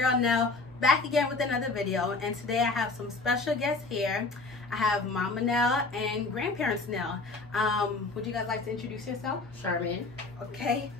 girl Nell back again with another video and today I have some special guests here. I have Mama Nell and Grandparents Nell. Um, would you guys like to introduce yourself? Charmaine. Okay.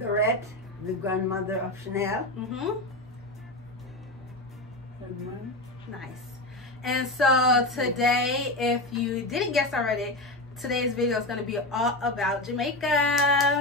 Dorette, the grandmother of Chanel. Mm-hmm. Nice. And so today, if you didn't guess already, today's video is going to be all about Jamaica.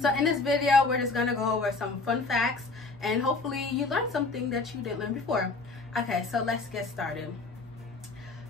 So in this video, we're just going to go over some fun facts and hopefully you learned something that you didn't learn before. Okay, so let's get started.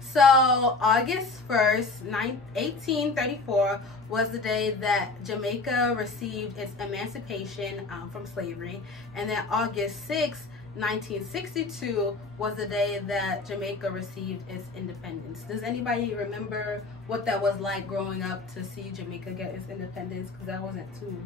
So August 1st, 1834 was the day that Jamaica received its emancipation um, from slavery. And then August 6th, 1962 was the day that Jamaica received its independence. Does anybody remember what that was like growing up to see Jamaica get its independence? Because that wasn't too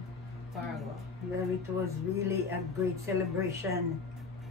far ago. Well, it was really a great celebration.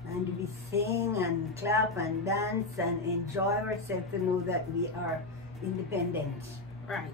And we sing and clap and dance and enjoy ourselves to know that we are independent. Right.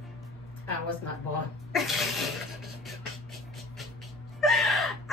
I was not born.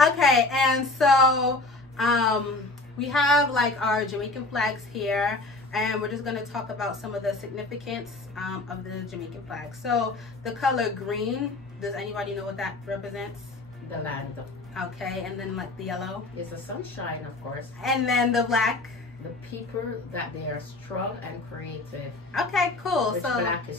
okay, and so um, we have like our Jamaican flags here and we're just going to talk about some of the significance um, of the Jamaican flag. So the color green, does anybody know what that represents? The land. Okay, and then like the yellow? Is the sunshine, of course. And then the black? The people that they are strong and creative. Okay, cool. Which so black is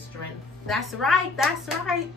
strength. That's right, that's right.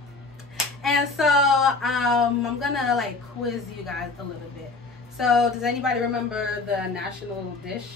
And so um, I'm going to like quiz you guys a little bit. So, does anybody remember the national dish?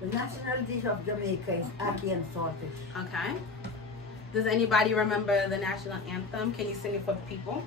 The national dish of Jamaica is ackee and saltfish. Okay. Does anybody remember the national anthem? Can you sing it for the people?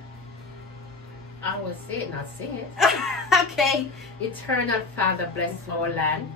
I will say it, not sing it. okay. Eternal Father, bless our land.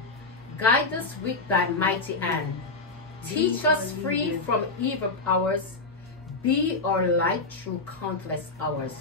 Guide us with thy mighty hand. Teach us free from evil powers. Be our light through countless hours.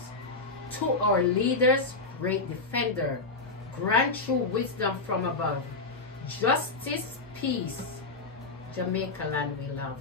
To our leaders, great defender. Grant true wisdom from above. Justice, peace. Jamaica land we love.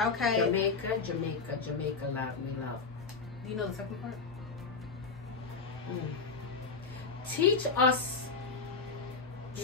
Okay. Jamaica, Jamaica, Jamaica land we love. Do you know the second part? Teach us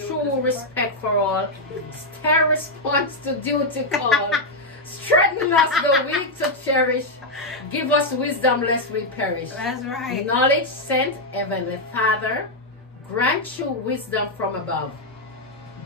true respect for all. Stay response to duty call. Strengthen us the weak to cherish. Give us wisdom lest we perish. That's right. Knowledge sent, Heavenly Father. Grant you wisdom from above.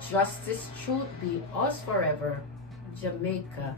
Justice, truth be us forever. Jamaica.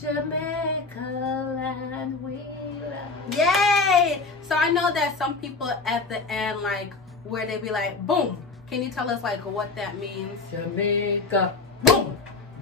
Jamaica land we love. Yay! So I know that some people at the end, like, where they be like, boom. Can you tell us, like, what that means? Jamaica. Boom!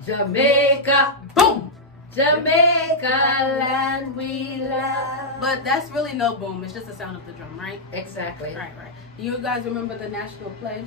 Jamaica. Boom! Jamaica land we love. But that's really no boom. It's just the sound of the drum, right? Exactly. Right, right. Do you guys remember the national pledge?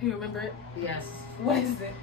You remember it? Yes. What is it?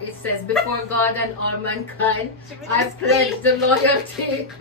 It says, before God and all mankind, I pledge the loyalty.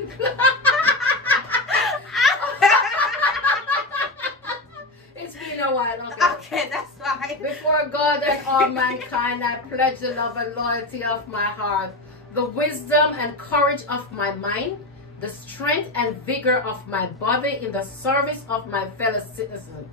it's been a while, okay? Okay, that's fine. Before God and all mankind, I pledge the love and loyalty of my heart, the wisdom and courage of my mind, the strength and vigor of my body in the service of my fellow citizens.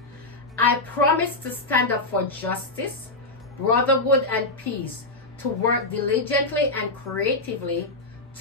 I promise to stand up for justice, brotherhood, and peace, to work diligently and creatively,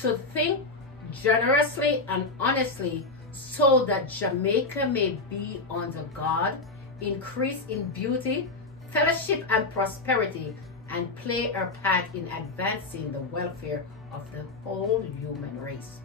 to think generously and honestly, so that Jamaica may be under God, increase in beauty, fellowship, and prosperity, and play a part in advancing the welfare of the whole human race.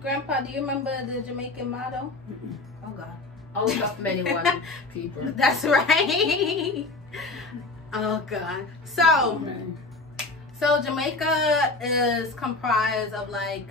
Grandpa, do you remember the Jamaican motto? Oh God. Out of many one people. That's right. oh God. So, so Jamaica is comprised of like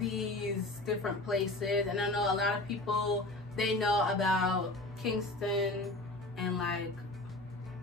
these different places, and I know a lot of people they know about Kingston and like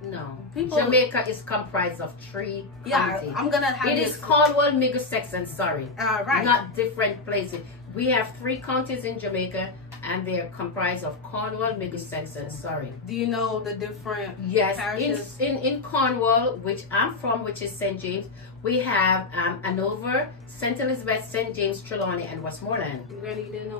No. People- Jamaica is comprised of three yeah. counties. I'm gonna have It is Cornwall, Middlesex, and Surrey. uh, right. Not different places. We have three counties in Jamaica, and they are comprised of Cornwall, Middlesex, and Surrey. do you know the different? Yes, Parishes. in, in in Cornwall, which I'm from, which is St. James, we have um, Hanover, St. Elizabeth, St. James, Trelawny, and Westmoreland. You really didn't know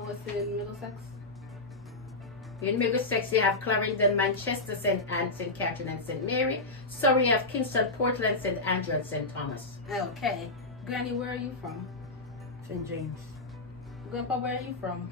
what's in Middlesex? In Middlesex, you have Clarendon, Manchester, St. Ann, St. Catherine, and St. Mary. Surrey, you have Kingston, Portland, St. Andrew, and St. Thomas. Okay. Granny, where are you from? St. James. Grandpa, where are you from?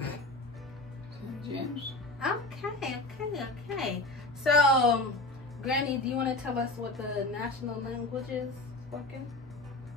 James. Okay, okay, okay. So, Granny, do you want to tell us what the national language is working?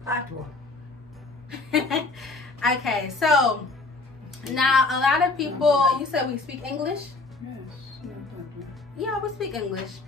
Patois. okay, so now a lot of people, you said we speak English? Yes. Yeah, we speak English.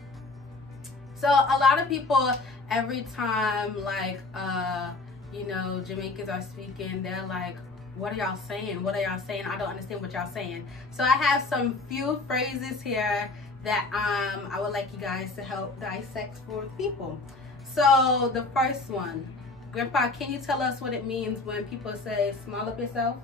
So a lot of people, every time like uh, you know, Jamaicans are speaking, they're like, "What are y'all saying? What are y'all saying? I don't understand what y'all saying." So I have some few phrases here that um I would like you guys to help dissect for people. So the first one, Grandpa, can you tell us what it means when people say "small up yourself"?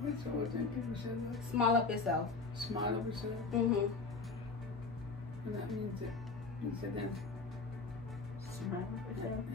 What's the word that people say that? Small up yourself. Smile of yourself. Mhm. And that means that means that then Small of yourself.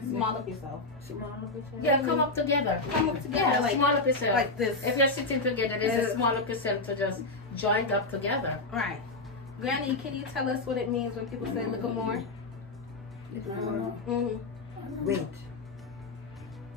Small up yourself. Small of yourself. Yeah, come up together. Come up together Yeah, like small up yourself. like this. if you're sitting together, there's a small up yourself to just join up together. Right. Granny, can you tell us what it means when people say look more? I don't know. hmm Wait.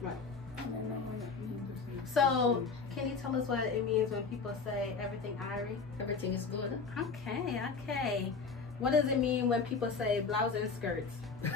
know. I don't know what that means. So, can you tell us what it means when people say everything irie? Everything is good. Okay, okay. What does it mean when people say blouse and skirts?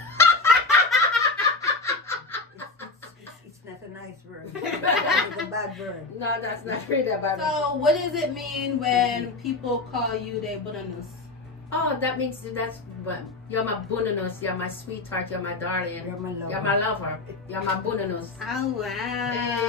It's, it's, it's not a nice word. it's a bad word. No, that's not really about So, what does it mean when people call you de bonanus? Oh, that means that's well, you're my bonus, you're my sweetheart, you're my darling, You're my lover. you're my lover, you're my bonus. Oh, wow.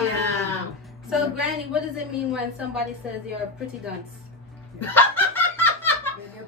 Yeah. So, Granny, what does it mean when somebody says you're a pretty dunce? When you're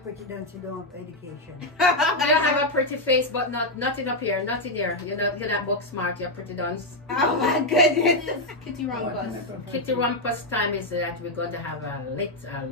pretty done, you don't have education. You don't have a pretty face, but not nothing up here, nothing here. You're not you're not book smart. You're pretty dunce. oh, my goodness. Kitty Rumpus. Kitty Rumpus time is that we're going to have a lit, uh,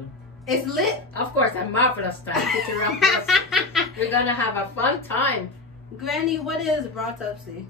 It's lit. of course, a marvelous time. Kitty Rumpus. we're gonna have a fun time. Granny, what is broughtupsy?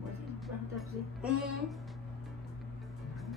What is broughtupsy? Mm-hmm.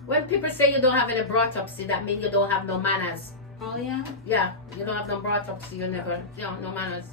When people say you don't have any broughtupsy, that means you don't have no manners. Oh, yeah? Yeah, you don't have no broughtupsy. You never, you know, no manners.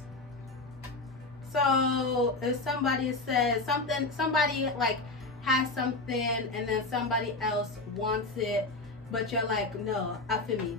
So if somebody says something, somebody like has something, and then somebody else wants it, but you're like, no, after me.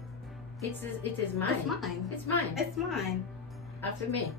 It's it is mine. It's mine. It's mine. It's mine. After me,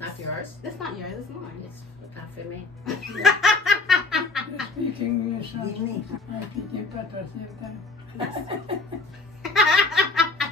not yours. It's not yours. It's mine. It's after me. You're speaking English and I'm speaking Patois at the same time.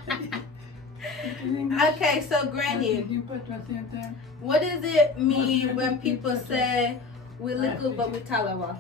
Speaking English, okay, so Granny, speaking Patois at the same time. what does it mean when people say we little but we talawa?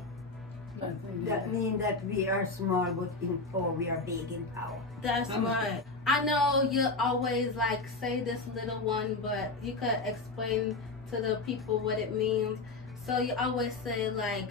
That means that we are small, but in power we are big in power. That's I'm- right. I know you always like say this little one, but you could explain to the people what it means. So you always say like,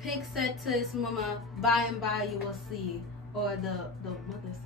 pig said to his mama, by and by you will see, or the the mother said to the pig.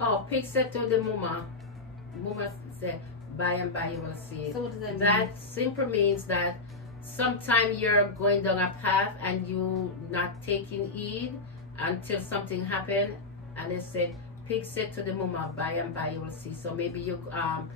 Oh, pig said to the mama. Mama said, by and by you will see it. So what does that mean? That simply means that sometime you're going down a path and you not taking heed until something happened and they said pig said to the mama by and by you will see so maybe you um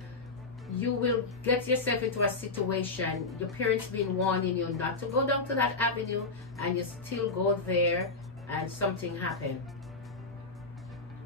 you will get yourself into a situation your parents been warning you not to go down to that avenue and you still go there and something happened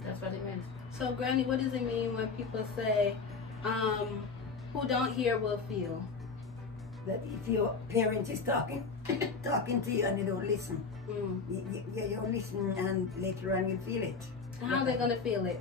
that's what it means So Granny, what does it mean when people say, um, who don't hear will feel? That if your parent is talking, talking to you and you don't listen, Mm. you, you, you listen and later on you feel it. How are they gonna feel it?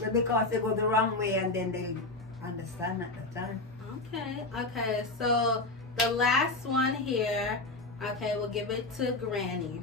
Well, because they go the wrong way and then they understand at the time. Okay, okay. So the last one here, okay, we'll give it to Granny.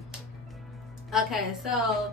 Okay, so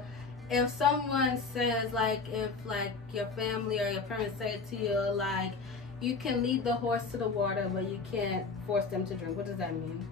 if someone says like if like your family or your parents say to you like you can lead the horse to the water but you can't force them to drink, what does that mean?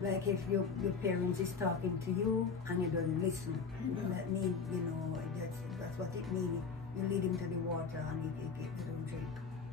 Like if your, your parents is talking to you and you don't listen, Yeah. that mean you know that's that's what it means. You lead him to the water and you, you, you don't drink.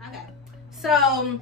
Okay. So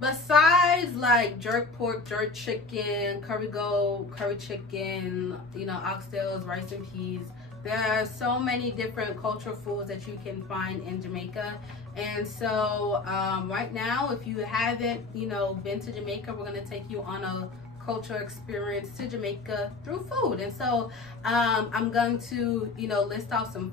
besides like jerk pork, jerk chicken, curry goat, curry chicken, you know, oxtails, rice and peas, There are so many different cultural foods that you can find in Jamaica. And so um, right now, if you haven't, you know, been to Jamaica, we're going to take you on a cultural experience to Jamaica through food. And so um, I'm going to, you know, list out some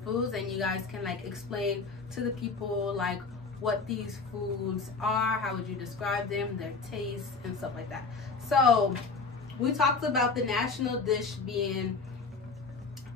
foods and you guys can like explain to the people like what these foods are, how would you describe them, their taste and stuff like that. So we talked about the national dish being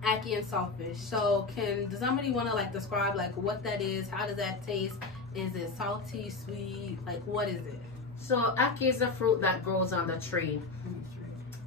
ackee and saltfish. So can does somebody want to like describe like what that is? How does that taste? Is it salty, sweet? Like what is it? So ackee is a fruit that grows on the tree,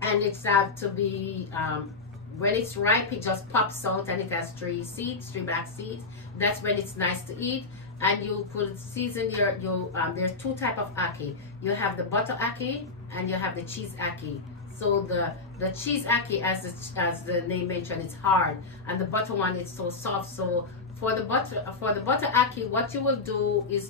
and it's said to be um, when it's ripe, it just pops out and it has three seeds, three black seeds. That's when it's nice to eat. And you put season your you um, there's two type of ackee. You have the butter ackee and you have the cheese ackee. So the the cheese ackee, as the, as the name mentioned, it's hard, and the butter one it's so soft. So for the butter for the butter ackee, what you will do is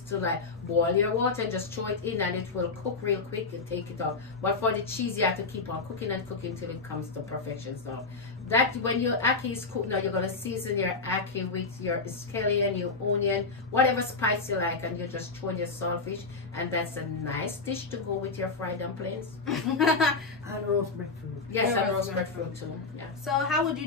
to like boil your water, just throw it in, and it will cook real quick and take it off. But for the cheese, you have to keep on cooking and cooking till it comes to perfection. So that when your ackee is cooked now, you're gonna season your ackee with your scallion, your onion, whatever spice you like, and you just throw in your saltfish, and that's a nice dish to go with your fried dumplings. And roast breadfruit. Yes, Yeah, and roast breadfruit too. Yeah. so how would you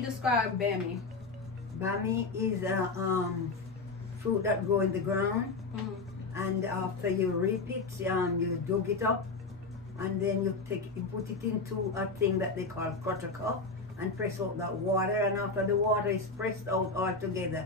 describe bammy? Bammy is a um, fruit that grow in the ground. Mhm. and after you reap it, um, you dug it up, and then you take you put it into a thing that they call cup, and press out that water. And after the water is pressed out all together,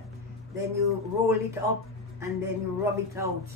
then you roll it up, and then you rub it out,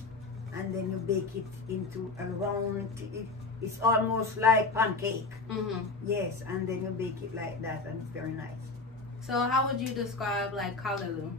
and then you bake it into a round. It, it's almost like pancake. Mhm. Yes, and then you bake it like that, and it's very nice. So how would you describe like callaloo?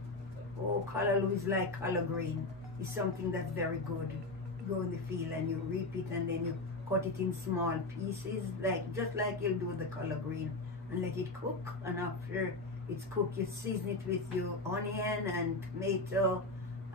Oh, callaloo is like collard green. It's something that's very good. You go in the field and you reap it and then you cut it in small pieces, like just like you'll do the collard green, and let it cook. And after it's cooked, you season it with your onion and tomato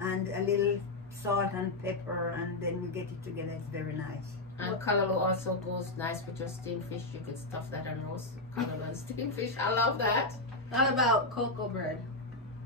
and a little salt and pepper, and then you get it together. It's very nice. And callaloo also goes nice with your steamed fish. You could stuff that and roast callaloo and steamed fish. I love that. What about cocoa bread?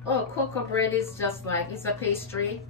Oh, cocoa bread is just like it's a pastry.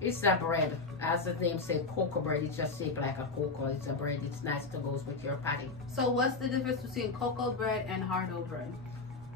It's a bread, as the name said, cocoa bread. It's just shaped like a cocoa. It's a bread. It's nice to go with your patty. So what's the difference between cocoa bread and hard dough bread?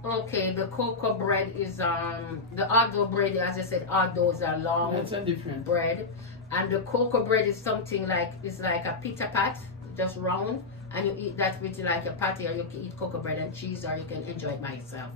Okay, the cocoa bread is um the hard dough bread. As I said, hard doughs are long That's a difference. bread, and the cocoa bread is something like it's like a pita pat, just round, and you eat that with like a patty, or you can eat cocoa bread and cheese, or you can enjoy it by itself.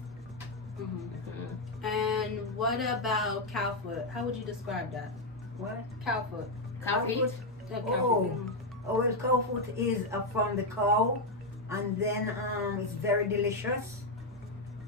Mhm. And what about cow foot? How would you describe that? What? Cow foot. Cow feet. Cow Oh. foot. Oh, well, cow foot is uh, from the cow, and then um, it's very delicious.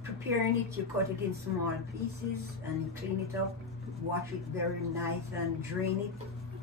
Preparing it, you cut it in small pieces and you clean it up, wash it very nice and drain it,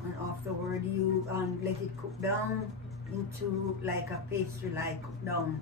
and afterward you um, let it cook down into like a pastry, like cook down,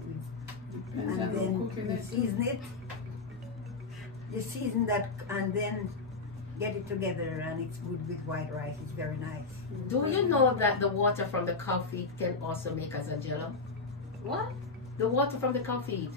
Depends and then cooking you it. season it. You season that and then get it together, and it's good with white rice. It's very nice. Do you know that the water from the cow feet can also make us a jello? What? The water from the cow feet.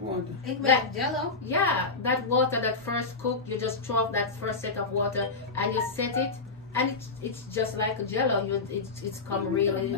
Water. It's That- jello. Yeah, that water that first cook, you just throw up that first set of water and you set it, and it's it's just like a jello. You it's it's come mm-hmm. really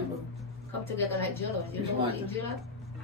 come together like jello. You know what jello?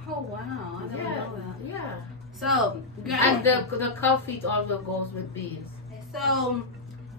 Oh wow, I never Yeah, know that. yeah. So, And the the cow feet also goes with beans. so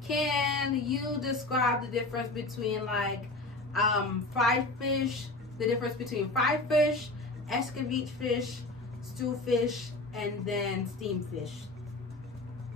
can you describe the difference between like um, fried fish, the difference between fried fish, escovitch fish, stew fish, and then steamed fish?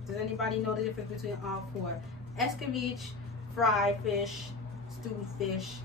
Does anybody know the difference between all four? Escovitch, fried fish, stewed fish,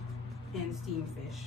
and steamed fish.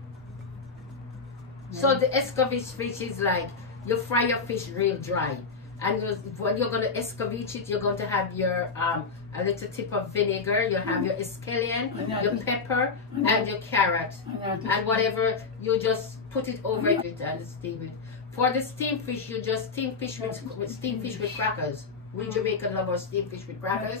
So the escovitch fish is like you fry your fish real dry, and when you're gonna escovitch it, you're going to have your um a little tip of vinegar. You have mm. your scallion, your pepper, mm. and your carrot. and that is- and whatever you just put it over it and steam it. For the steamed fish, you just steam fish with, with steamed fish with crackers. We mm. Jamaican love our steamed fish with crackers.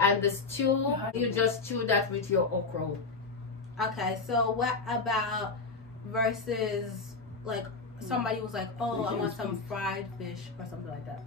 And the stew, you just stew that with your okra. Okay, so what about versus like somebody was like, oh, I want some fried fish or something like that.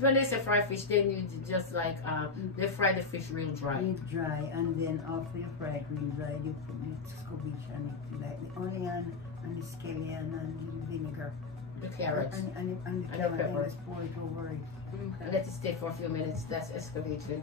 when they say fried fish, then you just like um, they fry the fish real dry. It dry and then after you fry it real dry, you put the scabbage and it, like the onion and the scallion and the vinegar. The carrots. And, and, and, and the And the carrot and pepper. just pour it over it. Okay. Let it stay for a few minutes. That's escalated.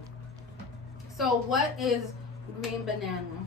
So what is green banana?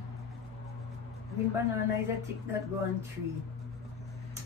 Green banana is a tick that go on tree.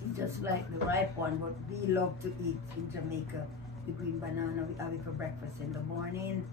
It's just like the ripe one, but we love to eat in Jamaica. The green banana, we have it for breakfast in the morning.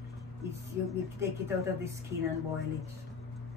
It's you, we take it out of the skin and boil it.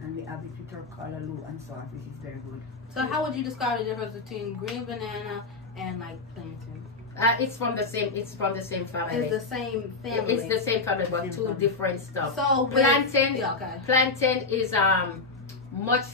And we have it with our callaloo and saltfish. It's very good. So how would you describe the difference between green banana and like plantain? Uh, it's from the same. It's from the same family. It's the same family. It's the same family, but Same two family. different stuff. so Plantain. Yeah, okay. Plantain is um much.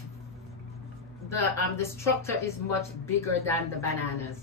The um the structure is much bigger than the bananas.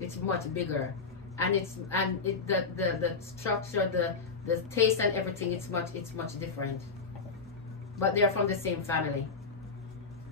It's much bigger, and it's and it the the the structure the the taste and everything it's much it's much different. But they're from the same family.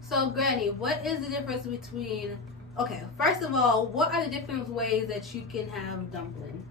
So Granny, what is the difference between? Okay, first of all, what are the different ways that you can have dumpling?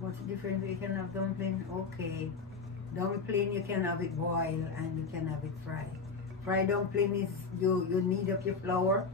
What's the difference? You can have dumpling, okay. Dumpling you can have it boiled and you can have it fried. Fried dumpling is you you knead up your flour.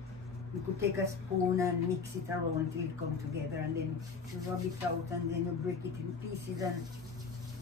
You could take a spoon and mix it around till it come together and then you rub it out and then you break it in pieces and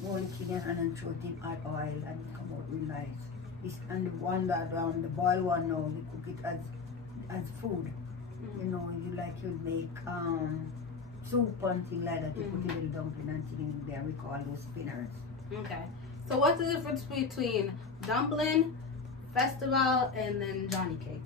roll it in your hand and throw it in hot oil and it come out real nice. It's, and the one that um, the boiled one now you cook it as as food. You know, you like you make um soup and thing like that. You put a little dumpling and thing in there. We call those spinners. Okay. So what's the difference between dumpling, festival, and then Johnny cake?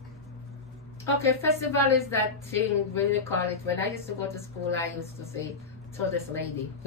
Okay, festival is that thing when we call it. When I used to go to school, I used to say to this lady,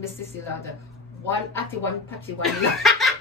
Mrs. Lauder, one atty, one patchy, one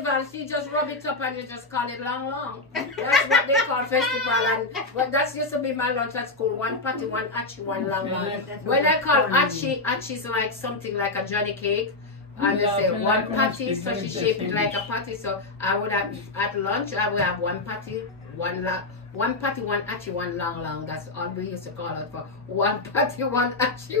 festival. She just rub it up and you just call it long, long. That's what they call festival. And but that's used to be my lunch at school. One patty, one atchi, one long, long. When I call it. achi, achi is like something like a Johnny cake. And they say one like patty, speak so she shaped it like a English. patty. So I would have at lunch I would have one patty, one la, one patty, one achi, one long long. That's all we used to call it for. One patty, one achi,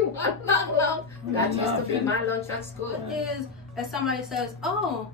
one long long. That used to be my lunch at school. Is if somebody says, "Oh,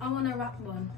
I want a rock one."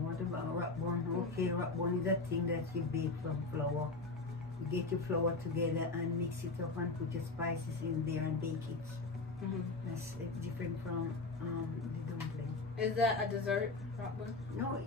What about a rock bun? Okay, rock bun is a thing that you bake from flour. You get your flour together and mix it up and put your spices in there and bake it. Mhm. That's uh, different from um, the dumpling. Is that a dessert rock one? No,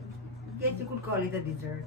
yes, you could call it a dessert.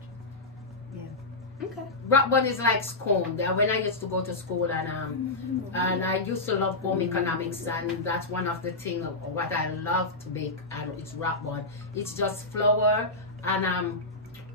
Okay. Rock bun is like scone. When I used to go to school and um and I used to love home economics and that's one of the thing of what I love to bake and it's rock bun. It's just flour and um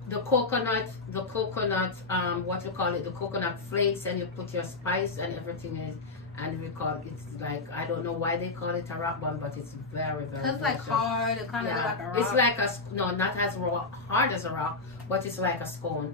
the coconut the coconut um what you call it the coconut flakes and you put your spice and everything in and we call it's like I don't know why they call it a rock bun but it's very very Cause it's like hard, it kind of yeah. like a rock. it's like a no not as raw, hard as a rock but it's like a scone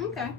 okay.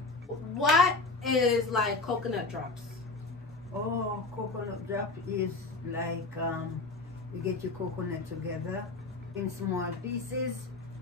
What is like coconut drops? Oh, coconut drop is like um, you get your coconut together in small pieces,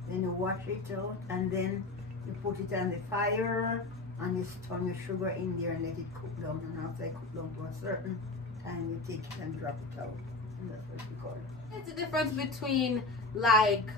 then you wash it out, and then you put it on the fire, and you stir your sugar in there and let it cook down. And after it cook down to a certain time, you take it and drop it out. And that's what we call it. What's the difference between like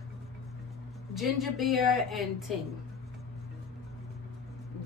ginger beer and ting?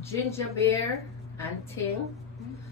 Ginger beer and ting.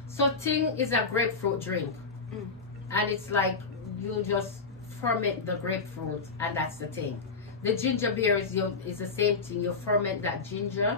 So ting is a grapefruit drink. Mm. And it's like you just ferment the grapefruit and that's the thing. The ginger beer is your is the same thing. You ferment that ginger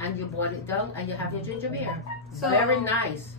and you boil it down and you have your ginger beer. So Very nice.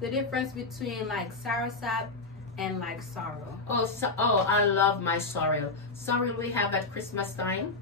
the difference between like soursop and like sorrel. Oh, so, oh, I love my sorrel. Sorrel we have at Christmas time.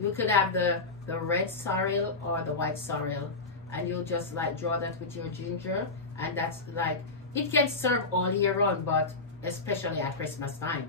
You could have the the red sorrel or the white sorrel, and you'll just like draw that with your ginger, and that's like it can serve all year round, but especially at Christmas time.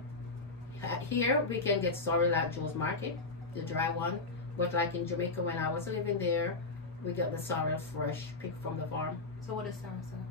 Uh, Here we can get sorrel at Joe's Market, the dry one, but like in Jamaica when I was living there, we got the sorrel fresh, picked from the farm. So what is soursop?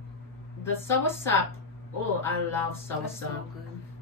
The soursop, oh, I love soursop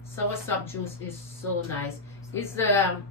so soursop juice is so nice. It's um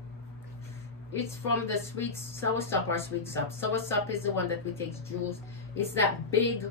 It's from the sweet sour sop or sweet sop. Sour sop is the one that we take juice. It's that big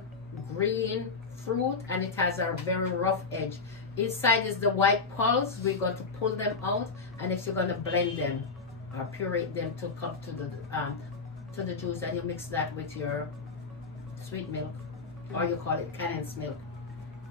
green fruit and it has a very rough edge. Inside is the white pulps. We're going to pull them out and if you're going to blend them or puree them to come to the um, to the juice and you mix that with your sweet milk or you call it condensed milk.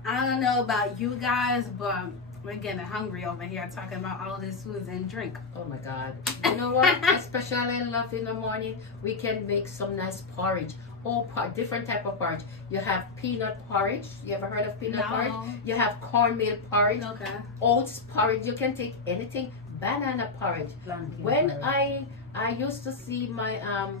I don't know about you guys, but we're getting hungry over here talking about all this food and drink. Oh my God. You know what? Especially in love in the morning, we can make some nice porridge. All par- different type of porridge. You have peanut porridge. You ever heard of peanut No. porridge? You have cornmeal porridge, Okay. oats porridge. You can take anything. Banana porridge. When porridge. I I used to see my um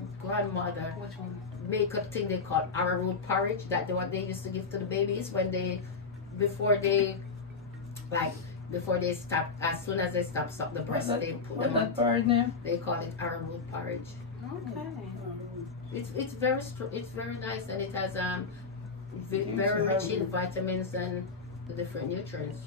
grandmother make a thing they call arrowroot porridge. That the what they used to give to the babies when they before they like before they stop as soon as they stop suck the breast they put what's them on that bird name? they call it arrowroot porridge. Okay. It's it's very str- it's very nice and it has um v- very rich in vitamins and the different nutrients.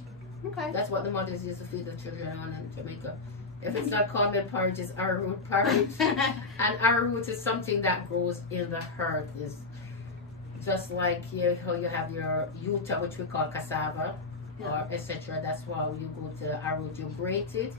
Okay. That's what the mothers used to feed the children on in Jamaica. If it's not cornmeal porridge, it's arrowroot porridge. and arrowroot is something that grows in the earth. Is just like you, how you have your yuta, which we call cassava, or etc. That's why you go to the you grate it,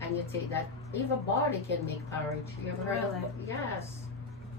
and you take that. Even barley can make porridge. You ever heard Really? of? Yes.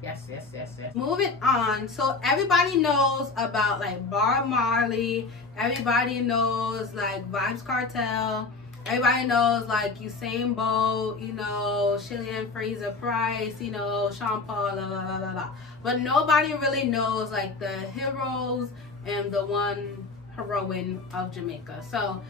Yes, yes, yes, yes. Moving on. So everybody knows about like Bob Marley. Everybody knows like Vybz Kartel. Everybody knows like Usain Bolt, you know, Shelly-Ann Fraser-Pryce, you know, Sean Paul, la la la la la. But nobody really knows like the heroes and the one heroine of Jamaica. So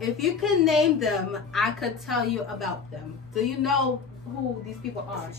if you can name them, I could tell you about them. Do you know who these people are?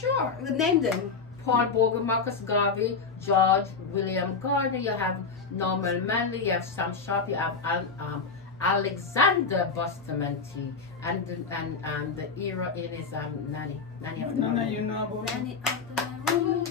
Sure. Name them. Paul Bogle, Marcus Garvey, George William Gardner. You have Norman Manley. You have Sam Sharpe. You have Al, um, Alexander Bustamante, and and and the era in is um Nanny Nanny after None of Maroon. you know about it. Nanny of the Maroon.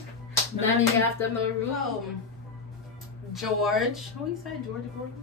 Nanny after Maroon. Oh, George. Who you say? George Gordon?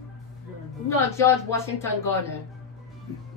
No, George Washington Gardner.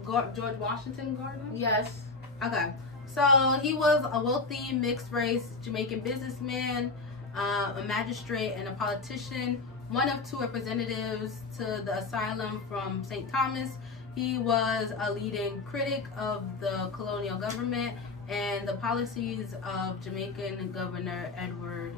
Go- George Washington Gardner? Yes. Okay. So he was a wealthy mixed race Jamaican businessman, uh, a magistrate, and a politician. One of two representatives to the asylum from St. Thomas. He was a leading critic of the colonial government and the policies of Jamaican Governor Edward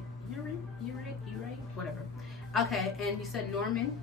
Okay, and you said Norman.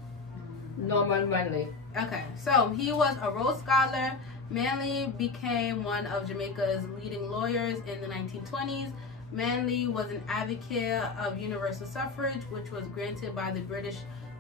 Norman Manley. Okay, so he was a Rhodes Scholar. Manley became one of Jamaica's leading lawyers in the 1920s. Manley was an advocate of universal suffrage, which was granted by the British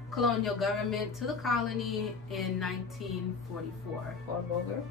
colonial government to the colony in 1944. Paul Bogle.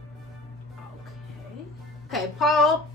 Okay. Okay, Paul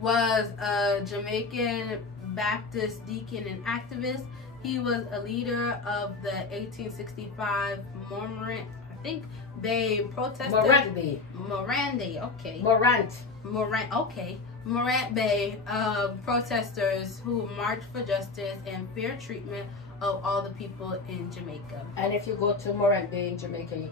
was a Jamaican Baptist deacon and activist. He was a leader of the 1865 Mormont, I think, Bay protesters. Morant Bay. Morande, okay. Morant. Morant, okay. Morant Bay uh, protesters who marched for justice and fair treatment of all the people in Jamaica. And if you go to Morant Bay in Jamaica, you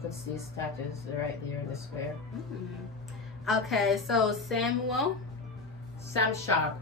can see statues right there in the square. Mm. Okay, so Samuel. Sam Sharpe.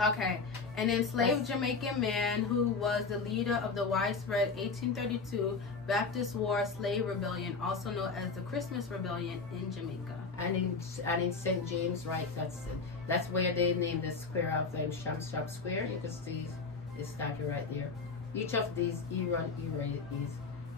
Okay, an enslaved Jamaican man who was the leader of the widespread 1832 Baptist War slave rebellion, also known as the Christmas Rebellion in Jamaica. and in and in St. James, right? That's that's where they named the square of them Shamshop Square. You can see the statue right there. Each of these Iran era is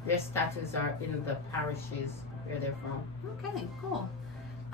their statues are in the parishes where they're from. Okay, cool.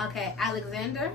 Okay, Alexander.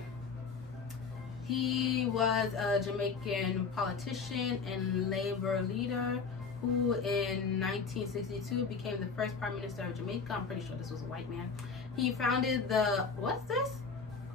He was a Jamaican politician and labor leader who in 1962 became the first prime minister of Jamaica. I'm pretty sure this was a white man. He founded the, what's this?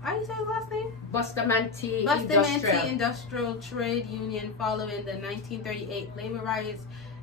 How do you say his last name? Bustamante Bustamante Industrial. Industrial Trade Union following the 1938 labor riots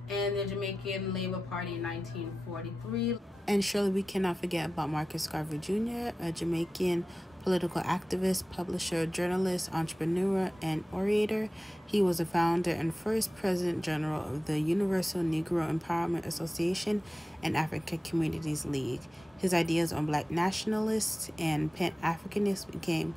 and the Jamaican Labor Party in 1943. And surely we cannot forget about Marcus Garvey Jr., a Jamaican political activist, publisher, journalist, entrepreneur, and orator. He was a founder and first president general of the Universal Negro Empowerment Association and African Communities League. His ideas on black nationalists and pan Africanists became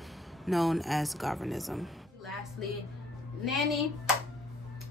known as Galvanism. Lastly, Nanny,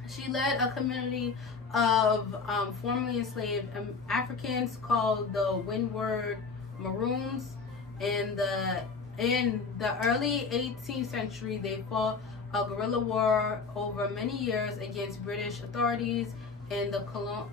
she led a community of um, formerly enslaved Africans called the Windward Maroons. In the in the early 18th century, they fought a guerrilla war over many years against British authorities in the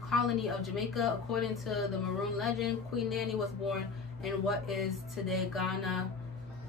colony of Jamaica. According to the Maroon legend, Queen Nanny was born in what is today Ghana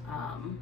um,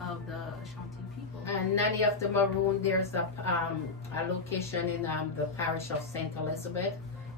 of the Ashanti people. And Nanny of the Maroon, there's a, um, a location in um, the parish of St. Elizabeth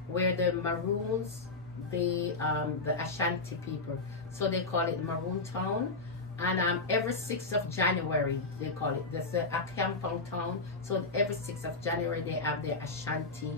where the Maroons, the, um, the Ashanti people, so they call it Maroon Town. And um, every 6th of January, they call it, there's a, a compound town. So every 6th of January, they have their Ashanti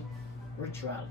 ritual.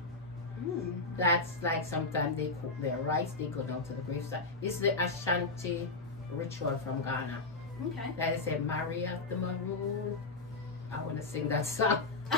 Mm. That's like sometimes they cook their rice, they go down to the graveside. It's the Ashanti ritual from Ghana. Okay. That is a Maria the Maroon. I want to sing that song.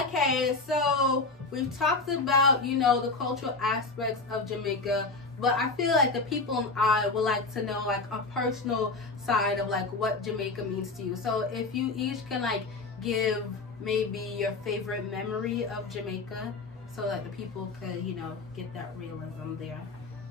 okay, so we've talked about, you know, the cultural aspects of Jamaica, but I feel like the people and I would like to know like a personal side of like what Jamaica means to you. So if you each can like give maybe your favorite memory of Jamaica so that the people could, you know, get that realism there.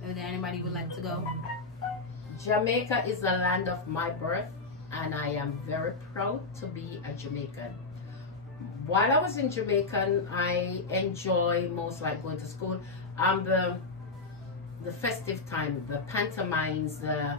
Is there anybody would like to go? Jamaica is the land of my birth and I am very proud to be a Jamaican. While I was in Jamaica, I enjoy most like going to school. I'm the the festive time, the pantomimes, the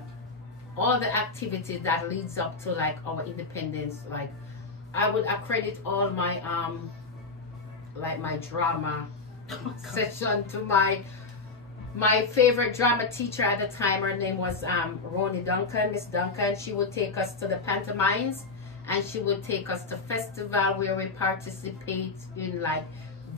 all the activities that leads up to like our independence. Like I would accredit all my um like my drama oh session to my my favorite drama teacher at the time, her name was um, Roni Duncan, Miss Duncan. She would take us to the pantomimes and she would take us to festival where we participate in like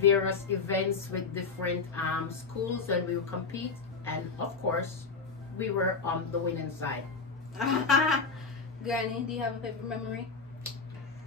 various events with different um, schools and we would compete. And of course, we were on the winning side. Granny, do you have a favorite memory?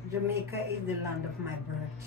Jamaica is the land of my birth.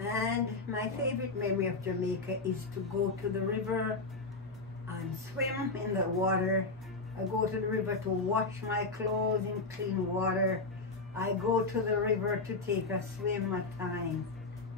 And my favorite memory of Jamaica is to go to the river and swim in the water. I go to the river to wash my clothes in clean water. I go to the river to take a swim at times.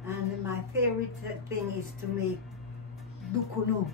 And my favorite thing is to make dukunu.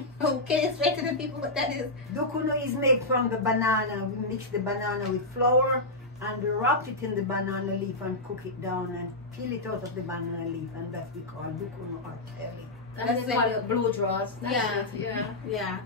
okay, explain to the people what that is. Dukunu is made from the banana. We mix the banana with flour and we wrap it in the banana leaf and cook it down and peel it out of the banana leaf and that we call dukunu or telly. That's they call it blow draws. yeah, yeah, yeah,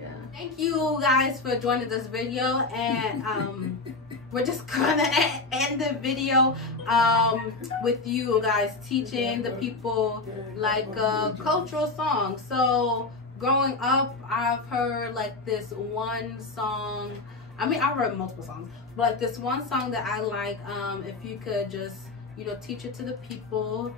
yeah. Thank you guys for joining this video, and um, we're just gonna end the video um with you guys teaching the people like a cultural song. So growing up, I've heard like this one song. I mean, I've heard multiple songs, but this one song that I like. Um, if you could just you know teach it to the people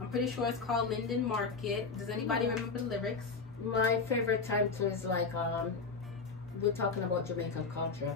I'm pretty sure it's called Linstead Market. Does anybody remember the lyrics? My favorite time too is like um, we're talking about Jamaican culture.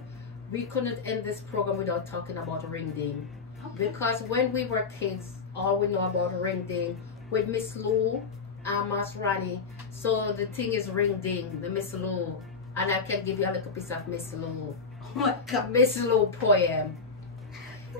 We couldn't end this program without talking about ring ding. Okay. Because when we were kids, all we know about ring ding with Miss Lou and Mas Rani. So the thing is ring ding, the Miss Lou. And I can give you a little piece of Miss Lou. Oh my God. Miss Lou poem.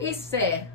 It said,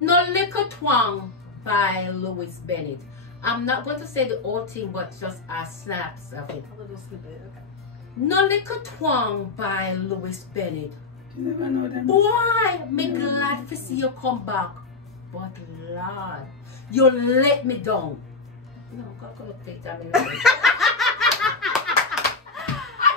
no little twang by Louise Bennett. I'm not going to say the whole thing, but just a snaps of it. A little snippet, okay. No Little Twang by Louise Bennett. You never know them. Why? Me glad to see you come back. But Lord, you let me down. No, I'm gonna take that in I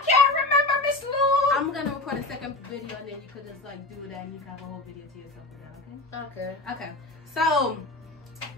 can't remember Miss Lou. I'm gonna record a second video and then you could just like do that and you can have a whole video to yourself with that, okay? Okay. Okay. So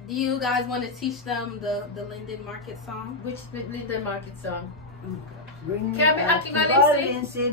do you guys want to teach them the the Linstead Market song? Which Linstead Market song? Bring Can me back to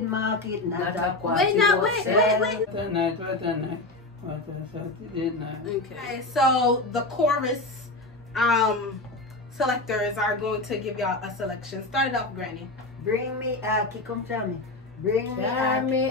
Market, not a Wait, now, wait, wait, wait. What night, what night. What Saturday night. Okay, so the chorus um selectors are going to give y'all a selection. Start it up, Granny. Bring me a come tell me. Bring me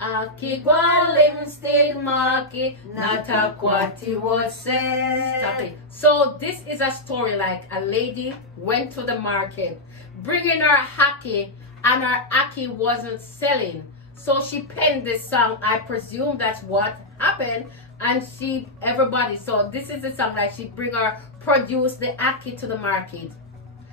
a Kigwa State Market, not a Kwati was said. So this is a story like a lady went to the market, bringing her haki, and her aki wasn't selling. So she penned this song. I presume that's what happened. And she, everybody, so this is the song like she bring her, produce the ackee to the market.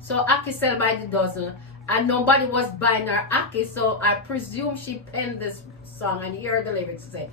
So ackee sell by the dozen. And nobody was buying her ackee. So I presume she penned this song and here are the lyrics say.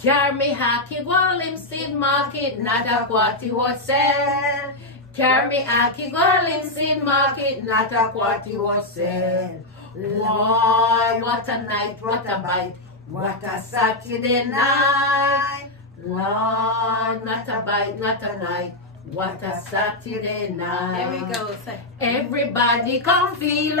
Carry ackee, him seed market, not a what was sell. Carry ackee, him seed market, not a what he was sell. Lord, what a night, what a bite, what a Saturday night. Lord, not a bite, not a night, what a Saturday night. Here we go. Say. Everybody come feel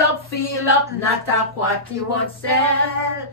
up, feel up, not a what you want sell.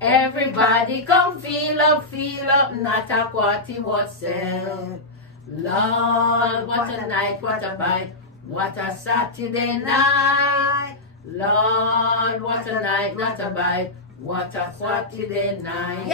Everybody come feel up, feel up, not a what you want sell. Lord, what a night, what a bite, what a Saturday night. Lord, what a night, what a bite, what a Saturday night.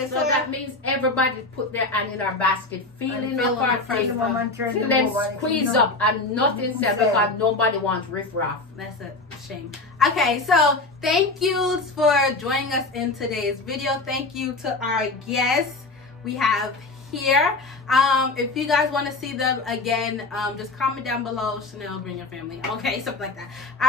Yay! So that means everybody put their hand in our basket, feeling feeling up our the feet, The woman turn them them squeeze up and nothing said Said. because nobody wants riffraff. That's a shame. Okay, so thank you for joining us in today's video. Thank you to our guests we have here. Um, if you guys want to see them again, um, just comment down below. Chanel, bring your family. Okay, something like that. All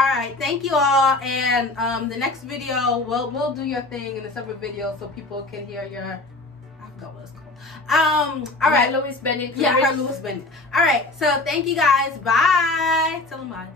right, thank you all. And um, the next video, we'll we'll do your thing in a separate video so people can hear your. I forgot what it's called. Um. All right. Louise Bennett. Yeah, her Louise Bennett. All right. So thank you guys. Bye. Tell them bye.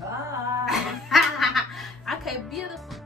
Bye. okay, beautiful.